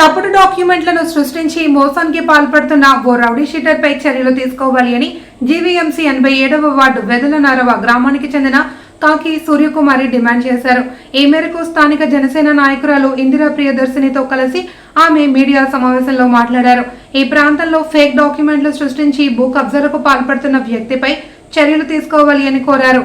తప్పుడు డాక్యుమెంట్లను సృష్టించి మోసానికి పాల్పడుతున్న ఓ రౌడీ షీటర్పై చర్యలు తీసుకోవాలి అని జీవీఎంసీ ఎనభై ఏడవ వార్డు వెదల నరవ గ్రామానికి చెందిన కాకి సూర్యకుమారి డిమాండ్ చేశారు. ఈ మేరకు స్థానిక జనసేన నాయకురాలు ఇందిరా ప్రియదర్శినితో కలిసి ఆమె మీడియా సమావేశంలో మాట్లాడారు. ఈ ప్రాంతంలో ఫేక్ డాక్యుమెంట్లు సృష్టించి భూ కబ్జాలకు పాల్పడుతున్న వ్యక్తిపై చర్యలు తీసుకోవాలి అని కోరారు.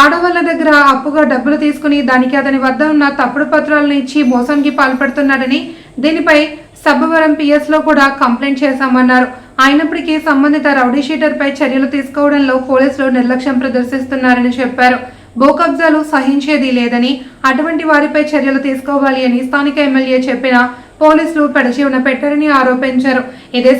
ఆడవాళ్ళ దగ్గర అప్పుగా డబ్బులు తీసుకుని దానికి అతని వద్ద ఉన్న తప్పుడు పత్రాలను ఇచ్చి మోసానికి పాల్పడుతున్నాడని దీనిపై సబ్బవరం పిఎస్లో కూడా కంప్లైంట్ చేశామన్నారు. అయినప్పటికీ సంబంధిత రౌడీ షీటర్పై చర్యలు తీసుకోవడంలో పోలీసులు నిర్లక్ష్యం ప్రదర్శిస్తున్నారని చెప్పారు. భూ కబ్జాలు సహించేది లేదని అటువంటి వారిపై చర్యలు తీసుకోవాలి అని స్థానిక ఎమ్మెల్యే చెప్పిన పోలీసులు పెడచెవిన పెట్టారని ఆరోపించారు. ఇదే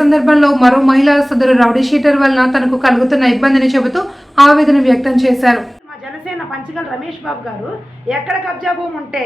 సందర్భంలో మరో మహిళా సదరు రౌడీ షీటర్ వలన తనకు కలుగుతున్న ఇబ్బందిని చెబుతూ ఆవేదన వ్యక్తం చేశారు. మా జనసేన పంచగల్ రమేష్ బాబు గారు ఎక్కడ కబ్జా భూమి ఉంటే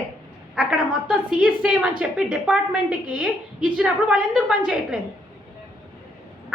అక్కడ మొత్తం సీజ్ చేయమని చెప్పి డిపార్ట్మెంట్కి ఇచ్చినప్పుడు వాళ్ళు ఎందుకు పని చేయట్లేదు?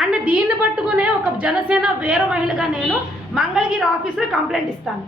అండ్ దీన్ని పట్టుకునే ఒక జనసేన వీర మహిళగా నేను మంగళగిరి ఆఫీసులో కంప్లైంట్ ఇస్తాను.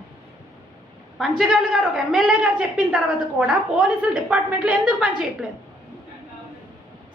పంచగాలు గారు ఒక ఎమ్మెల్యే గారు చెప్పిన తర్వాత కూడా పోలీసులు డిపార్ట్మెంట్లో ఎందుకు పని చేయట్లేదు?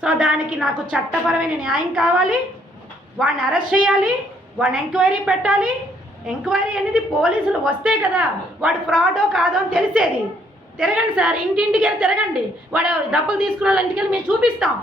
సో దానికి నాకు చట్టపరమైన న్యాయం కావాలి వాడిని అరెస్ట్ చేయాలి వాడిని ఎంక్వైరీ పెట్టాలి. ఎంక్వైరీ అనేది పోలీసులు వస్తే కదా వాడు ఫ్రాడో కాదో అని తెలిసేది. తిరగండి సార్ ఇంటింటికి వెళ్ళి తిరగండి. వాడు డబ్బులు తీసుకున్న వాళ్ళ ఇంటికి వెళ్ళి మేము చూపిస్తాం.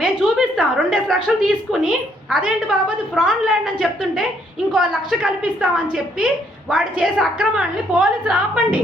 మేము చూపిస్తాం. రెండేసి లక్షలు తీసుకుని అదేంటి బాబు అది ఫ్రాడ్ ల్యాండ్ అని చెప్తుంటే ఇంకో లక్ష కల్పిస్తామని చెప్పి వాడు చేసే అక్రమాన్ని పోలీసులు ఆపండి.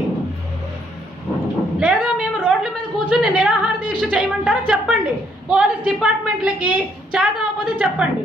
లేదా మేము రోడ్ల మీద కూర్చుని నిరాహార దీక్ష చేయమంటారో చెప్పండి. పోలీస్ డిపార్ట్మెంట్లకి చేతనకపోతే చెప్పండి.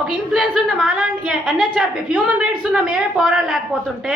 ఒక ఇన్ఫ్లుయెన్స్ ఉన్న మాలాంటి ఎన్హెచ్ఆర్పి హ్యూమన్ రైట్స్ ఉన్న మేమే పోరాడలేకపోతుంటే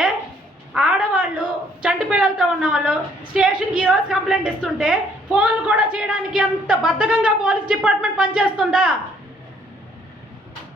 ఆడవాళ్ళు చంటి పిల్లలతో ఉన్న వాళ్ళు స్టేషన్కి ఈరోజు కంప్లైంట్ ఇస్తుంటే ఫోన్లు కూడా చేయడానికి అంత బద్ధకంగా పోలీస్ డిపార్ట్మెంట్ పనిచేస్తుందా?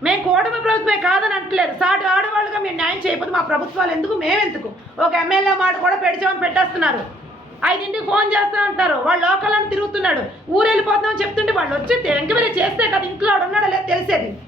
మేము కూటమి ప్రభుత్వమే కాదని అంటలేదు. సాటి ఆడవాళ్ళుగా మేము న్యాయం చేయకపోతే మా ప్రభుత్వాలు ఎందుకు? మేమెందుకు? ఒక ఎమ్మెల్యే మాట కూడా పెడిచామని పెట్టేస్తున్నారు. ఐదింటికి ఫోన్ చేస్తా అంటారు. వాళ్ళు లోకల్ తిరుగుతున్నాడు. ఊరు వెళ్ళిపోతామని చెప్తుంటే వాళ్ళు వచ్చి ఎంక్వైరీ చేస్తే కదా ఇంట్లో ఉన్నాడో లేదో తెలిసేది.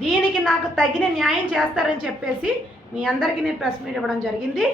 దీనికి నాకు తగిన న్యాయం చేస్తారని చెప్పేసి మీ అందరికీ నేను ప్రెస్ మీట్ ఇవ్వడం జరిగింది.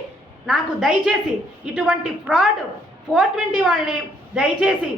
నాకు దయచేసి ఇటువంటి ఫ్రాడ్ ఫోర్ ట్వంటీ వాళ్ళని దయచేసి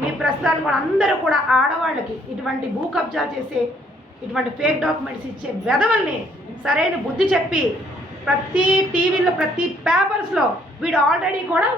మీ ప్రస్తుతానికి కూడా అందరూ కూడా ఆడవాళ్ళకి ఇటువంటి భూ కబ్జా చేసే ఇటువంటి ఫేక్ డాక్యుమెంట్స్ ఇచ్చే వెధవల్ని సరైన బుద్ధి చెప్పి ప్రతి టీవీలో ప్రతి పేపర్స్లో వీడు ఆల్రెడీ కూడా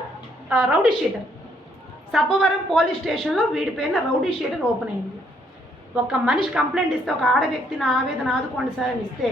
రౌడీ షీటర్. సబ్బవరం పోలీస్ స్టేషన్లో వీడి పైన రౌడీ షీటర్ ఓపెన్ అయింది. ఒక మనిషి కంప్లైంట్ ఇస్తే ఒక ఆడ వ్యక్తిని ఆవేదన ఆదుకోండి సార్ అని ఇస్తే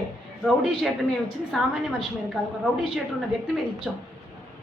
రౌడీ షీటర్ మేము ఇచ్చింది సామాన్య మనిషి మీద కాదు ఒక రౌడీ షీటర్ ఉన్న వ్యక్తి మీద ఇచ్చాం.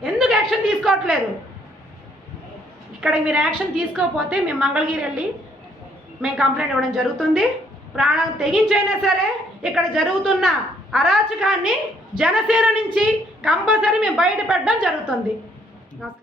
ఎందుకు యాక్షన్ తీసుకోవట్లేదు? ఇక్కడ మీరు యాక్షన్ తీసుకోకపోతే మేము మంగళగిరి వెళ్ళి మేము కంప్లైంట్ ఇవ్వడం జరుగుతుంది. ప్రాణాలు తెగించైనా సరే ఇక్కడ జరుగుతున్న అరాచకాన్ని జనసేన నుంచి కంపల్సరీ మేము బయటపెట్టడం జరుగుతుంది. నమస్కారం.